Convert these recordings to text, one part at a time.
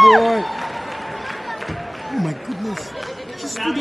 boy. Oh my goodness. He stood.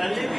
Let's go!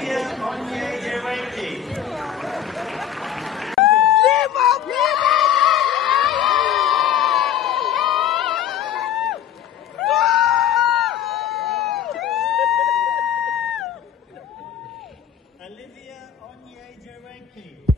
19.